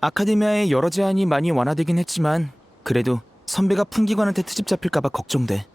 아카데미아의 여러 제한이 많이 완화되긴 했지만 그래도 선배가 풍기관한테 트집 잡힐까봐 걱정돼.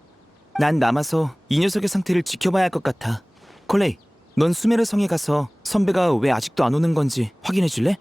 난 남아서 이 녀석의 상태를 지켜봐야 할 것 같아. 콜레이, 넌 수메르 성에 가서 선배가 왜 아직도 안 오는 건지 확인해 줄래?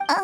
어,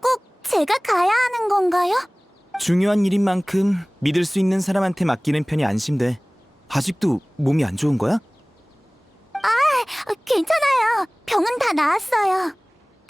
꼭 제가 가야 하는 건가요? 중요한 일인 만큼 믿을 수 있는 사람한테 맡기는 편이 안심돼. 아직도 몸이 안 좋은 거야? 어, 괜찮아요. 병은 다 나았어요.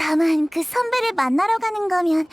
다만 그 선배를 만나러 가는 거면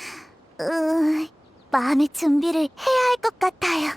으, 마음의 준비를 해야 할 것 같아요.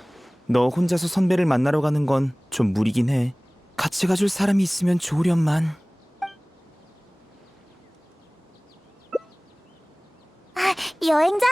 너 혼자서 선배를 만나러 가는 건 좀 무리긴 해. 같이 가줄 사람이 있으면 좋으련만. 여행자,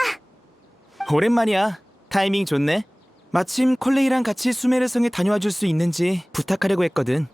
오랜만이야. 타이밍 좋네. 마침 콜레이랑 같이 수메르 성에 다녀와 줄 수 있는지 부탁하려고 했거든.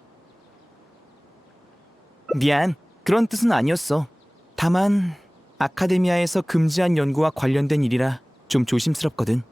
미안. 그런 뜻은 아니었어. 다만 아카데미아에서 금지한 연구와 관련된 일이라 좀 조심스럽거든.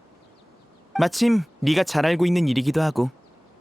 마침 네가 잘 알고 있는 일이기도 하고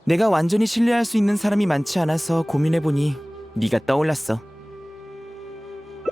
내가 완전히 신뢰할 수 있는 사람이 많지 않아서 고민해 보니 네가 떠올랐어.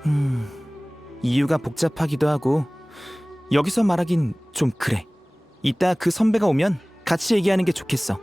음. 이유가 복잡하기도 하고 여기서 말하긴 좀 그래. 이따 그 선배가 오면 같이 얘기하는 게 좋겠어.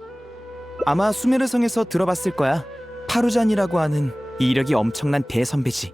아마 수메르성에서 들어봤을 거야. 파루잔이라고 하는 이력이 엄청난 대선배지.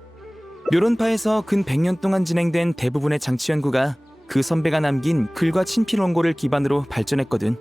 묘론파에서 근 100년 동안 진행된 대부분의 장치 연구가 그 선배가 남긴 글과 친필 원고를 기반으로 발전했거든.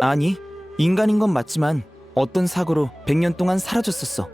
아니, 인간인 건 맞지만 어떤 사고로 100년 동안 사라졌었어.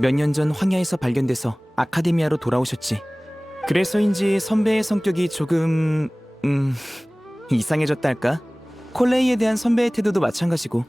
몇 년 전 황야에서 발견돼서 아카데미아로 돌아오셨지. 그래서인지 선배의 성격이 조금 음 이상해졌달까? 콜레이에 대한 선배의 태도도 마찬가지고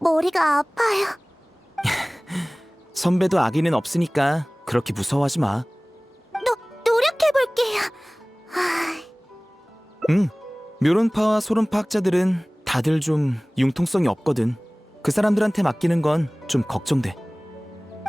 머리가 아파요. 선배도 악의는 없으니까 그렇게 무서워하지 마. 노, 노력해 볼게요. 아, 응. 묘론파와 소론파 학자들은 다들 좀 융통성이 없거든. 그 사람들한테 맡기는 건 좀 걱정돼.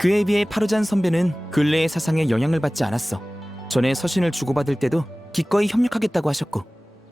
그에 비해 파루잔 선배는 근래의 사상에 영향을 받지 않았어. 전에 서신을 주고받을 때도 기꺼이 협력하겠다고 하셨고.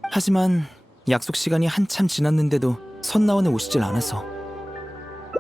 하지만 약속 시간이 한참 지났는데도 선나원에 오시질 않아서.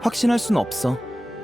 확신할 순 없어.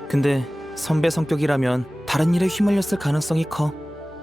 근데 선배 성격이라면 다른 일에 휘말렸을 가능성이 커.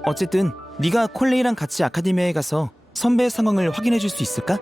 어쨌든 네가 콜레이랑 같이 아카데미아에 가서 선배의 상황을 확인해 줄 수 있을까?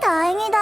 다행이다.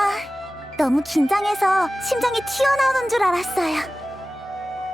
너무 긴장해서 심장이 튀어나오는 줄 알았어요.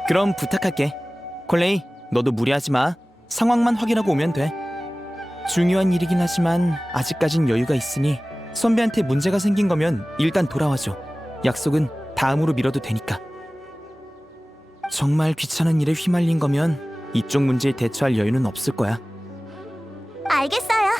그럼 부탁할게. 콜레이, 너도 무리하지 마. 상황만 확인하고 오면 돼. 중요한 일이긴 하지만 아직까진 여유가 있으니 선배한테 문제가 생긴 거면 일단 돌아와줘. 약속은 다음으로 미뤄도 되니까. 정말 귀찮은 일에 휘말린 거면 이쪽 문제에 대처할 여유는 없을 거야. 알겠어요.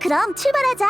그럼 출발하자.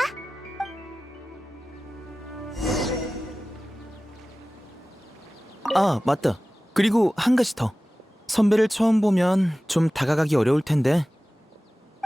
아, 맞다. 그리고 한 가지 더. 선배를 처음 보면 좀 다가가기 어려울 텐데.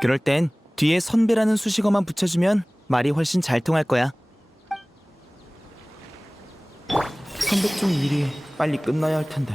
그럴 땐 뒤에 선배라는 수식어만 붙여주면 말이 훨씬 잘 통할 거야. 쪽 일이 빨리 끝나야 할 텐데.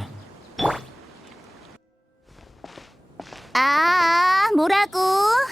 아, 뭐라고?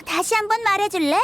다시 한 번 말해줄래?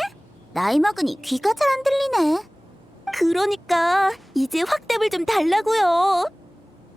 나이 먹으니 귀가 잘 안 들리네. 그러니까 이제 확답을 좀 달라고요.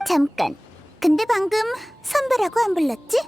잠깐. 근데 방금 선배라고 안 불렀지?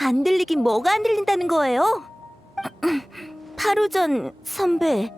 안 들리긴 뭐가 안 들린다는 거예요? 하루 전 선배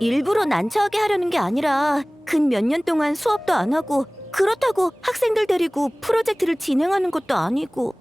일부러 난처하게 하려는 게 아니라 근 몇 년 동안 수업도 안 하고 그렇다고 학생들 데리고 프로젝트를 진행하는 것도 아니고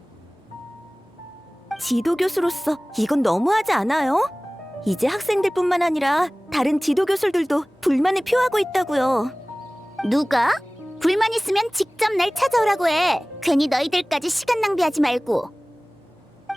지도 교수로서 이건 너무하지 않아요? 이제 학생들뿐만 아니라 다른 지도 교수들도 불만을 표하고 있다고요. 누가? 불만 있으면 직접 날 찾아오라고 해. 괜히 너희들까지 시간 낭비하지 말고.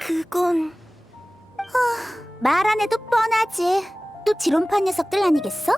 그건 말 안 해도 뻔하지. 또 지론파 녀석들 아니겠어?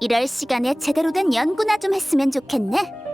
이럴 시간에 제대로 된 연구나 좀 했으면 좋겠네.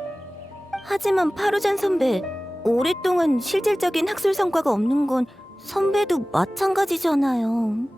하지만 파루잔 선배, 오랫동안 실질적인 학술 성과가 없는 건 선배도 마찬가지잖아요.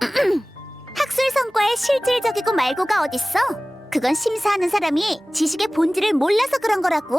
학술 성과에 실질적이고 말고가 어딨어? 그건 심사하는 사람이 지식의 본질을 몰라서 그런 거라고.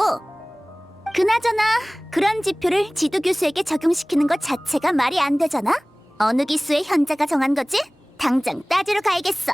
그나저나 그런 지표를 지도 교수에게 적용시키는 것 자체가 말이 안 되잖아. 어느 기수의 현자가 정한 거지? 당장 따지러 가야겠어.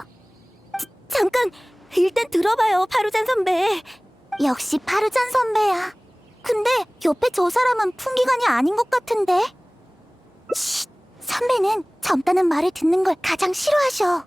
잠깐 일단 들어봐요, 파루잔 선배. 역시 파루잔 선배야. 근데 옆에 저 사람은 풍기관이 아닌 것 같은데. 쉿, 선배는 젊다는 말을 듣는 걸 가장 싫어하셔.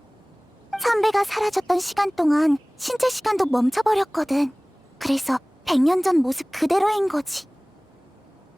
선배가 사라졌던 시간 동안 신체 시간도 멈춰버렸거든. 그래서 100년 전 모습 그대로인 거지.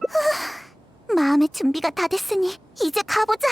후, 마음의 준비가 다 됐으니 이제 가보자.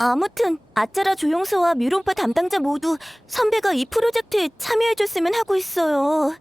아무튼 아짜라 조용서와 뮤론파 담당자 모두 선배가 이 프로젝트에 참여해줬으면 하고 있어요.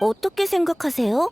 어떻게 생각하세요?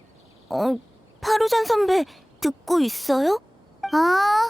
어, 파루잔 선배 듣고 있어요? 아,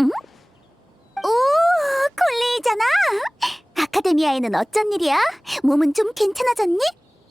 응? 오, 콜레이잖아. 아카데미아에는 어쩐 일이야? 몸은 좀 괜찮아졌니?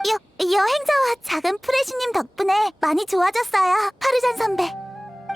여, 여행자와 작은 프레시님 덕분에 많이 좋아졌어요, 파루잔 선배.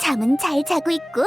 잠은 잘 자고 있고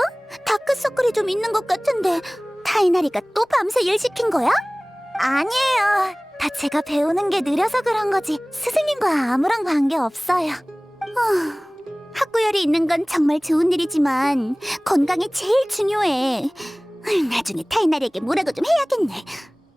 다크서클이 좀 있는 것 같은데 타이나리가 또 밤새 일 시킨 거야? 아니에요. 다 제가 배우는 게 느려서 그런 거지 스승님과 아무런 관계 없어요. 어, 학구열이 있는 건 정말 좋은 일이지만 건강이 제일 중요해. 나중에 타이나리에게 뭐라고 좀 해야겠네.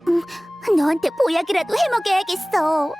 음, 너한테 보약이라도 해먹여야겠어.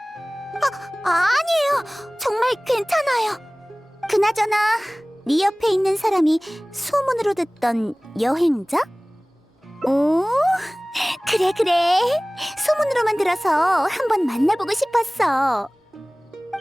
아, 아니에요. 정말 괜찮아요. 그나저나 네 옆에 있는 사람이 소문으로 듣던 여행자? 오, 그래 그래. 소문으로만 들어서 한번 만나보고 싶었어.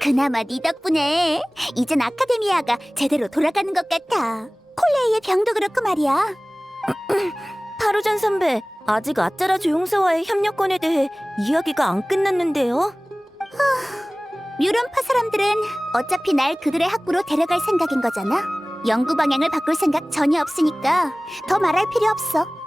그나마 네 덕분에 이젠 아카데미아가 제대로 돌아가는 것 같아. 콜레이의 병도 그렇고 말이야. 파루잔 선배, 아직 아짜라 조용사와의 협력권에 대해 이야기가 안 끝났는데요. 뮤론파 사람들은 어차피 날 그들의 학부로 데려갈 생각인 거잖아. 연구 방향을 바꿀 생각 전혀 없으니까 더 말할 필요 없어.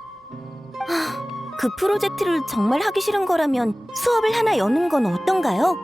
그 프로젝트를 정말 하기 싫은 거라면 수업을 하나 여는 건 어떤가요?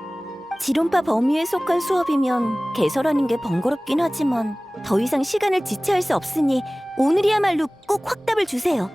지론파 범위에 속한 수업이면 개설하는 게 번거롭긴 하지만 더 이상 시간을 지체할 수 없으니 오늘이야말로 꼭 확답을 주세요.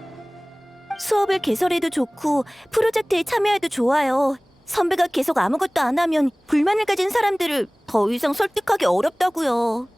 수업을 개설해도 좋고 프로젝트에 참여해도 좋아요. 선배가 계속 아무것도 안 하면 불만을 가진 사람들을 더 이상 설득하기 어렵다고요.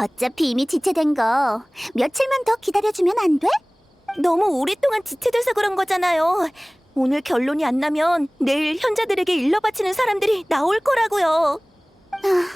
어차피 이미 지체된 거 며칠만 더 기다려주면 안 돼? 너무 오랫동안 지체돼서 그런 거잖아요. 오늘 결론이 안 나면 내일 현자들에게 일러 바치는 사람들이 나올 거라고요. 아,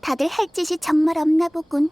다들 할 짓이 정말 없나 보군.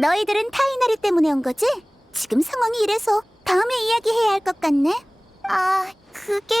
너희들은 타이나리 때문에 온 거지? 지금 상황이 이래서 다음에 이야기해야 할 것 같네. 아, 그게...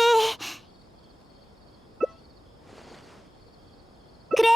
그래,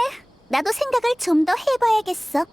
나도 생각을 좀 더 해봐야겠어.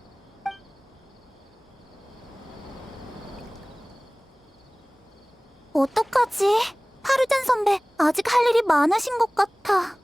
어떡하지? 파르잔 선배 아직 할 일이 많으신 것 같아.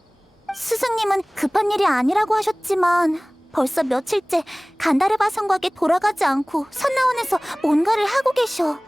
스승님은 급한 일이 아니라고 하셨지만 벌써 며칠째 간다르바 성곽에 돌아가지 않고 선나원에서 뭔가를 하고 계셔.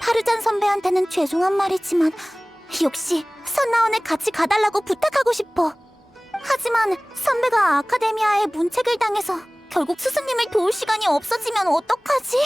파르잔 선배한테는 죄송한 말이지만 역시 선나원에 같이 가달라고 부탁하고 싶어. 하지만 선배가 아카데미아에 문책을 당해서 결국 스승님을 도울 시간이 없어지면 어떡하지?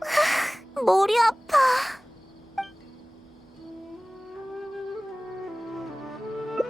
하, 머리 아파.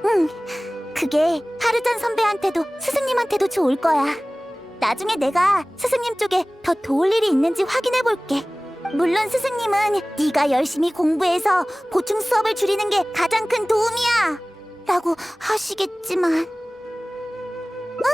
응, 그게 하르잔 선배한테도 스승님한테도 좋을 거야. 나중에 내가 스승님 쪽에 더 도울 일이 있는지 확인해 볼게. 물론 스승님은 네가 열심히 공부해서 보충 수업을 줄이는 게 가장 큰 도움이야. 라고 하시겠지만. 응?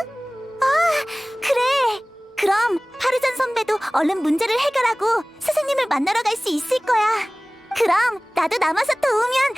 아, 그래. 그럼 파르잔 선배도 얼른 문제를 해결하고 스승님을 만나러 갈 수 있을 거야. 그럼 나도 남아서 도우면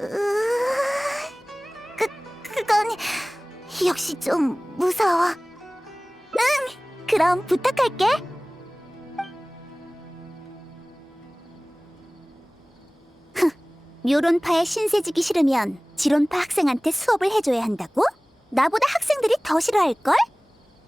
으... 그 그건 역시 좀 무서워. 응, 그럼 부탁할게. 흥, 묘론파에 신세지기 싫으면 지론파 학생한테 수업을 해줘야 한다고? 나보다 학생들이 더 싫어할걸?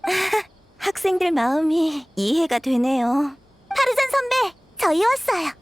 학생들 마음이 이해가 되네요. 파르잔 선배, 저희 왔어요.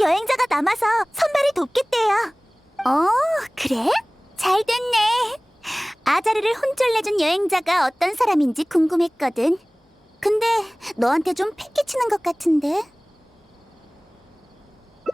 여행자가 남아서 선배를 돕겠대요. 어, 그래? 잘 됐네. 아자르를 혼쭐 내준 여행자가 어떤 사람인지 궁금했거든. 근데 너한테 좀 패기치는 것 같은데.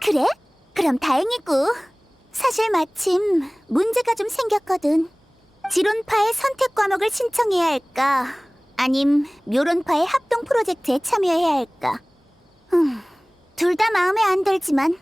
그래? 그럼 다행이고. 사실 마침 문제가 좀 생겼거든. 지론파의 선택 과목을 신청해야 할까? 아님 묘론파의 합동 프로젝트에 참여해야 할까? 음, 둘다 마음에 안 들지만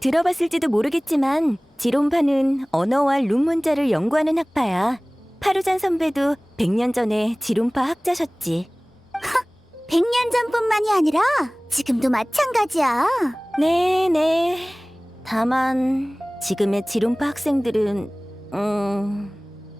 들어봤을지도 모르겠지만 지론파는 언어와 룸 문자를 연구하는 학파야. 파루잔 선배도 100년 전에 지론파 학자셨지. 100년 전뿐만이 아니라 지금도 마찬가지야. 네, 네. 다만 지금의 지론파 학생들은 음,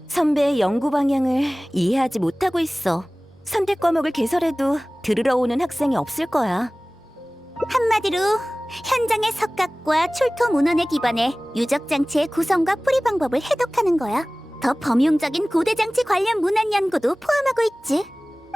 선배의 연구 방향을 이해하지 못하고 있어. 선택 과목을 개설해도 들으러 오는 학생이 없을 거야. 한마디로 현장의 석각과 출토 문헌에 기반해 유적 장치의 구성과 풀이 방법을 해독하는 거야. 더 범용적인 고대 장치 관련 문헌 연구도 포함하고 있지.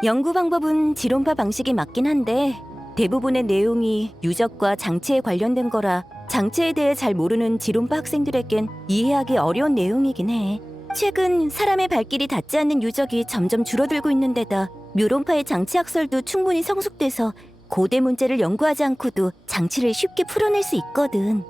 연구 방법은 지론파 방식이 맞긴 한데 대부분의 내용이 유적과 장치에 관련된 거라 장치에 대해 잘 모르는 지론파 학생들에겐 이해하기 어려운 내용이긴 해. 최근 사람의 발길이 닿지 않는 유적이 점점 줄어들고 있는 데다 묘론파의 장치 학설도 충분히 성숙돼서 고대 문제를 연구하지 않고도 장치를 쉽게 풀어낼 수 있거든.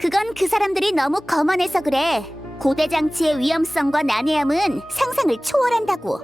그건 그 사람들이 너무 거만해서 그래. 고대 장치의 위험성과 난해함은 상상을 초월한다고.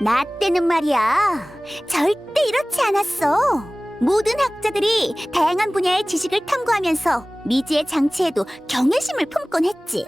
나 때는 말이야. 절대 이렇지 않았어. 모든 학자들이 다양한 분야의 지식을 탐구하면서 미지의 장치에도 경외심을 품곤 했지.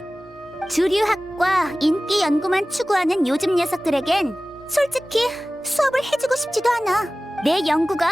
주류학과 인기 연구만 추구하는 요즘 녀석들에겐 솔직히 수업을 해주고 싶지도 않아. 내 연구가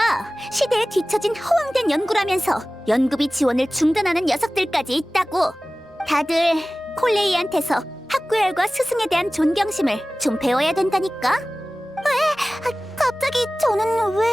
시대에 뒤처진 허황된 연구라면서 연구비 지원을 중단하는 녀석들까지 있다고. 다들 콜레이한테서 학구열과 스승에 대한 존경심을 좀 배워야 된다니까. 왜? 아, 갑자기 저는 왜?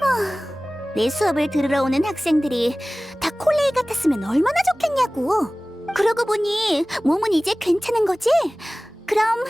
아, 내 수업을 들으러 오는 학생들이 다 콜레이 같았으면 얼마나 좋겠냐고. 그러고 보니 몸은 이제 괜찮은 거지? 그럼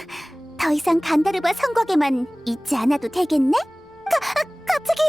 더 이상 간다르바 성곽에만 있지 않아도 되겠네? 가, 아, 갑자기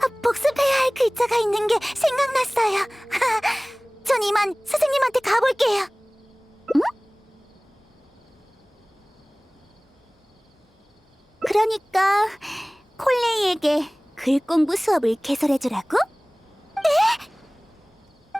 아, 복습해야 할 글자가 있는 게 생각났어요. 전 이만 스승님한테 가볼게요. 응? 그러니까 콜레이에게 글 공부 수업을 개설해주라고?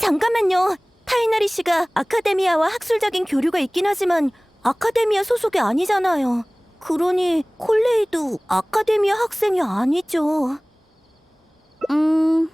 잠깐만요. 타이나리 씨가 아카데미아와 학술적인 교류가 있긴 하지만 아카데미아 소속이 아니잖아요. 그러니 콜레이도 아카데미아 학생이 아니죠. 음,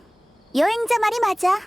여행자 말이 맞아.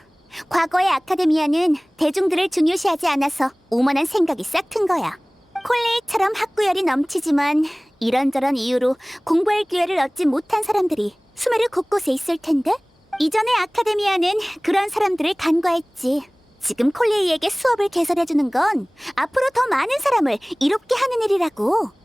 과거의 아카데미아는 대중들을 중요시하지 않아서 오만한 생각이 싹 튼 거야. 콜레이처럼 학구열이 넘치지만 이런저런 이유로 공부할 기회를 얻지 못한 사람들이 수메르 곳곳에 있을 텐데 이전의 아카데미아는 그런 사람들을 간과했지. 지금 콜레이에게 수업을 개설해주는 건 앞으로 더 많은 사람을 이롭게 하는 일이라고.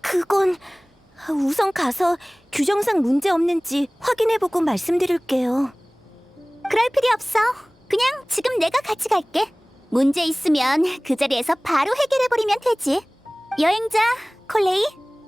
그건 우선 가서 규정상 문제 없는지 확인해보고 말씀드릴게요. 그럴 필요 없어. 그냥 지금 내가 같이 갈게. 문제 있으면 그 자리에서 바로 해결해버리면 되지. 여행자, 콜레이,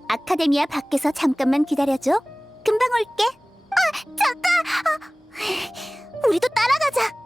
아카데미아 밖에서 잠깐만 기다려줘. 금방 올게. 아, 잠깐! 아, 우리도 따라가자.